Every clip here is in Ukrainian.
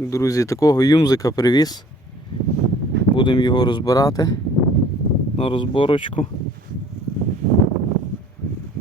Друзі, такого юмзика привіз. Будемо його розбирати на розборочку.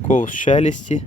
Ковз челюсті.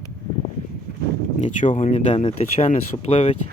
Нічого ніде не тече, не супливить.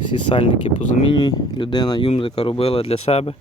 Всі сальники позамінюй. Людина юмзика робила для себе.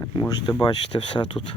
Як можете бачити, все тут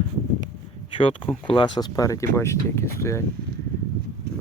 чітко. Колеса спереді, бачите, які стоять.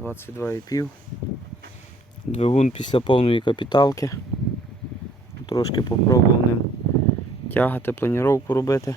22,5. Двигун після повної капіталки. Трошки попробував ним тягати, планіровку робити.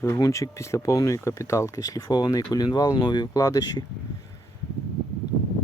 Двигунчик після повної капіталки. Шліфований колінвал, нові вкладиші.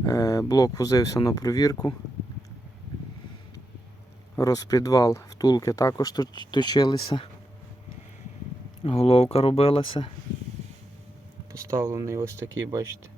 Е, Блок возився на провірку. Розпідвал втулки також точилися. Головка робилася. Поставлений ось такий, бачите.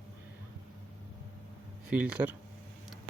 Фільтр.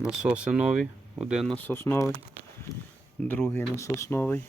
Насоси нові. Один насос новий, другий насос новий.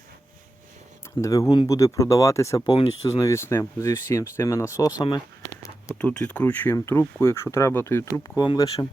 Двигун буде продаватися повністю з навісним, зі всім, з тими насосами. Отут відкручуємо трубку, якщо треба, то і трубку вам лишимо.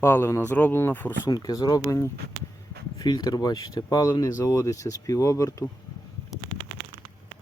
Паливна зроблена, форсунки зроблені. Фільтр, бачите, паливний, заводиться з півоберту.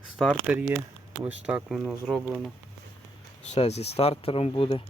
Стартер є, ось так воно зроблено. Все зі стартером буде.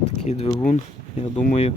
Такий двигун, я думаю,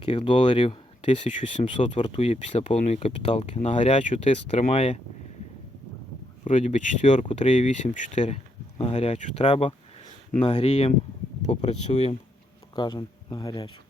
яких доларів 1700 вартує після повної капіталки. На гарячу тиск тримає вроді би четверку, 3,8, 4. На гарячу треба. Нагріємо, попрацюємо, покажемо на гарячу.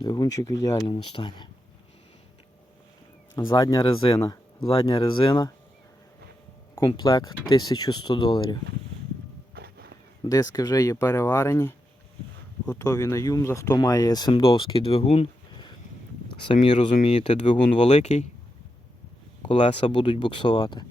Двигунчик в ідеальному стані. Задня резина. Задня резина. Комплект 1100 доларів. Диски вже є переварені. Готові на юмза. Хто має семдовський двигун. Самі розумієте, двигун великий. Колеса будуть буксувати.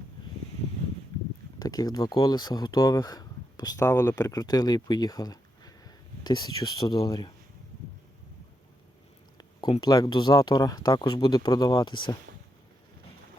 Таких два колеса готових. Поставили, прикрутили і поїхали. 1100 доларів. Комплект дозатора також буде продаватися.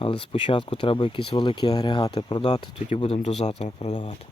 Але спочатку треба якісь великі агрегати продати, тоді будемо дозатора продавати.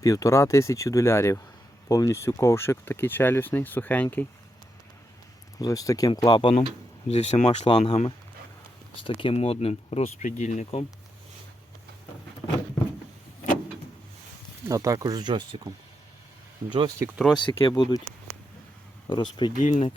Півтора тисячі долярів. Повністю ковшик такий челюсний, сухенький. З ось таким клапаном, зі всіма шлангами, з таким модним розпредільником. А також з джойстиком. Джойстик, тросики будуть, розпредільник,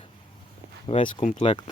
весь комплект.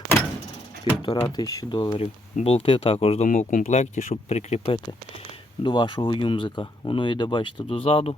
Півтора тисячі доларів. Болти також дамо в комплекті, щоб прикріпити до вашого юмзика. Воно йде, бачите, дозаду.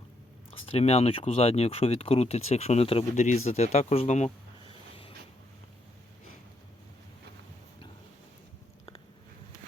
Стрімяночку задню, якщо відкрутиться, якщо не треба буде різати, також дамо.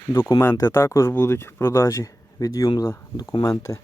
Документи також будуть в продажі від Юмза. Документи.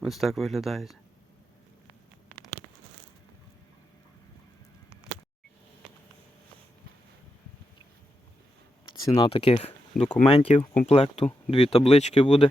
Ось так виглядають. Ціна таких документів комплекту. Дві таблички буде.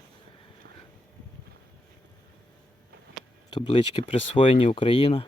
Таблички присвоєні Україна.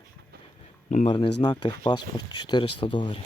Номерний знак, техпаспорт 400 доларів.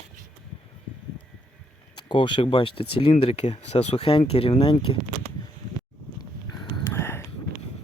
Ковшик, бачите, циліндрики, все сухеньке, рівненьке.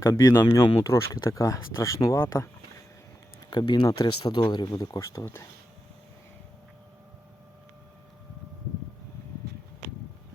Кабіна в ньому трошки така страшнувата. Кабіна 300 доларів буде коштувати.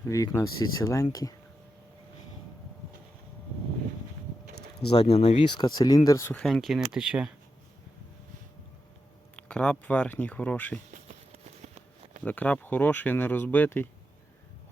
Вікна всі ціленькі. Задня навіска, циліндр сухенький не тече. Краб верхній хороший. За краб хороший, не розбитий.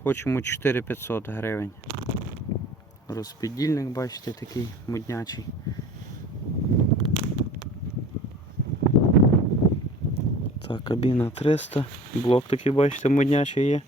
Хочемо 4500 гривень. Розпідільник, бачите, такий моднячий. Так, кабіна 300. Блок такий, бачите, моднячий є.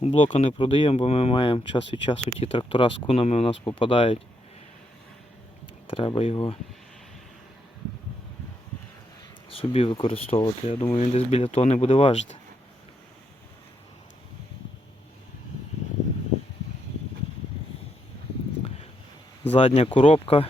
Блока не продаємо, бо ми маємо час від часу ті трактора з кунами у нас попадають. Треба його собі використовувати. Я думаю, він десь біля тони буде важити. Задня коробка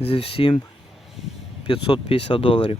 зі всім 550 доларів.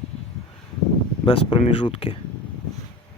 Без проміжутки.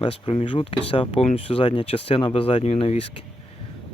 Без проміжутки, вся повністю задня частина без задньої навіски.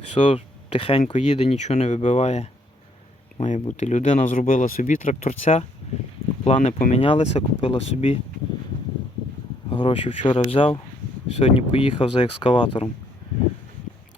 Все тихенько їде, нічого не вибиває. Має бути. Людина зробила собі тракторця, плани помінялися, купила собі. Гроші вчора взяв, сьогодні поїхав за екскаватором.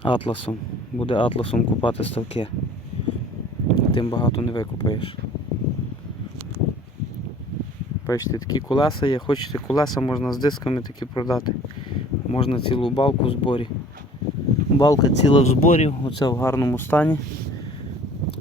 Атласом. Буде атласом купати ставки. Тим багато не викупаєш. Бачите, такі колеса є. Хочете колеса, можна з дисками такі продати. Можна цілу балку в зборі. Балка ціла в зборі, оце в гарному стані.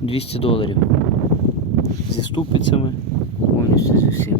200 доларів. Зі ступицями, повністю зі всім.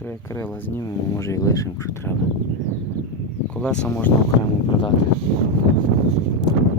Кри- Крила знімемо, може і лишимо, якщо треба. Колеса можна окремо продати.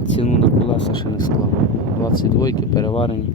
Ціну на колеса ще не склав. 22 переварені.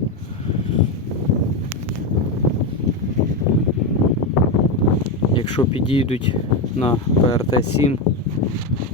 Якщо підійдуть на ПРТ-7,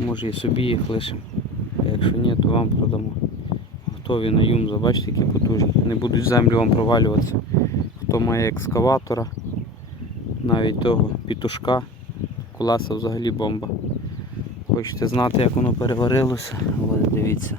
може і собі їх лишимо. А якщо ні, то вам продамо. Готові на юмза, бачите, які потужні. Не будуть землю вам провалюватися. Хто має екскаватора, навіть того пітушка, колеса взагалі бомба. Хочете знати, як воно переварилося? Ось дивіться.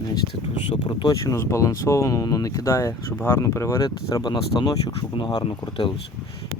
Бачите, тут все проточено, збалансовано, воно не кидає, щоб гарно переварити, треба на станочок, щоб воно гарно крутилося.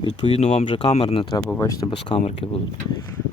Відповідно, вам вже камер не треба, бачите, без камерки будуть.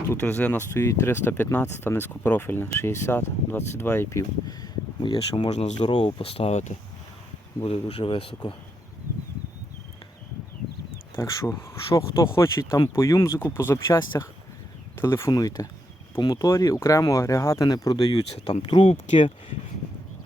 Тут резина стоїть 315, низькопрофільна, 60, 22,5. Бо Є, що можна здорову поставити, буде дуже високо. Так що, що хто хоче там по юмзику, по запчастях, телефонуйте. По моторі окремо агрегати не продаються. Там трубки,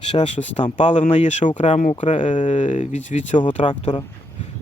ще щось там. Паливна є ще окремо е, від, від цього трактора.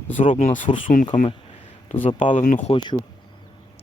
Зроблена з форсунками. То за паливну хочу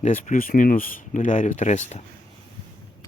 десь плюс-мінус долярів 300.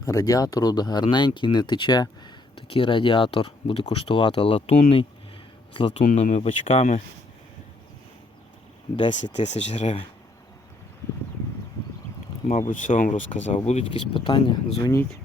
Радіатор от гарненький, не тече. Такий радіатор буде коштувати латунний з латунними бачками 10 тисяч гривень. Мабуть, все вам розказав. Будуть якісь питання, дзвоніть.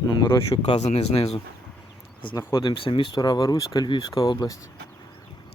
Номерочок вказаний знизу. Знаходимося місто Раваруська, Львівська область.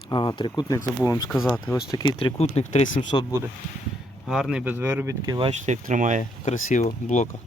А, трикутник забув вам сказати. Ось такий трикутник 3700 буде. Гарний без виробітки, бачите, як тримає красиво блока.